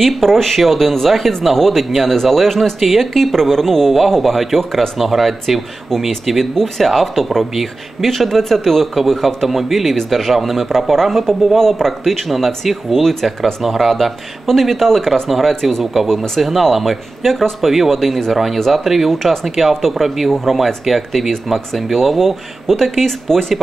І про ще один захід з нагоди Дня Незалежності, який привернув увагу багатьох красноградців. У місті відбувся автопробіг. Більше 20 легкових автомобілів із державними прапорами побувало практично на всіх вулицях Краснограда. Вони вітали красноградців звуковими сигналами. Як розповів один із організаторів і учасників автопробігу, громадський активіст Максим Біловол, у такий спосіб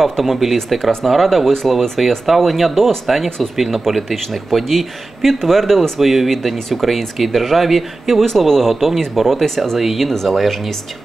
автомобілісти Краснограда висловили своє ставлення до останніх суспільно-політичних подій, підтвердили свою відданість українській державі і висловили готовність боротися за її незалежність.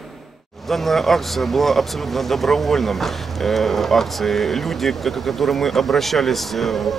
Данная акция была абсолютно добровольной э, акцией. Люди, к которым мы обращались э,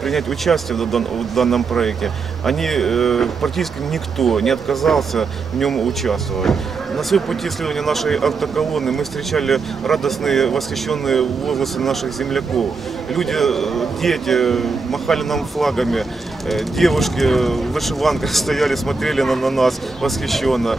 принять участие в дан- в данном проекте, они э, практически никто не отказался в нем участвовать. На своем пути исследования нашей автоколонны мы встречали радостные, восхищенные возгласы наших земляков. Люди, э, дети махали нам флагами, э, девушки в вышиванках стояли, смотрели на, на нас восхищенно.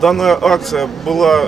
Данная акция была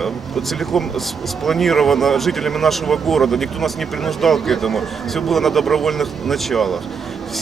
целиком спланирована жителями нашего города. Никто нас не принуждал к этому. Все было на добровольных началах.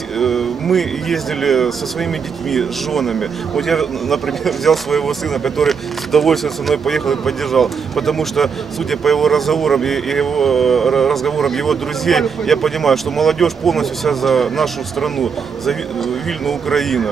Э, Мы ездили со своими детьми, с женами. Вот я, например, взял своего сына, который с удовольствием со мной поехал и поддержал. Потому что, судя по его разговорам и его э, разговорам его друзей, я понимаю, что молодежь полностью вся за нашу страну, за э, Вильну Украину.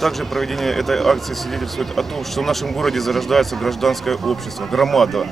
Также проведение этой акции свидетельствует о том, что в нашем городе зарождается гражданское общество, громада.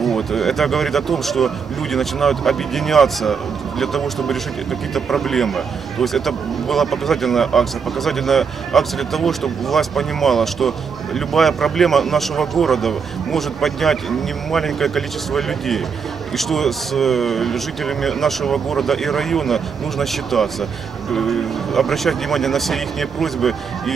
Вот. Это говорит о том, что люди начинают объединяться для того, чтобы решить какие-то проблемы. То есть это была показательная акция, показательная акция для того, чтобы власть понимала, что любая проблема нашего города может поднять немаленькое количество людей. И что с э, жителями нашего города и района нужно считаться, э, обращать внимание на все их просьбы и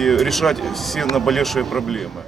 решать все наболевшие проблемы.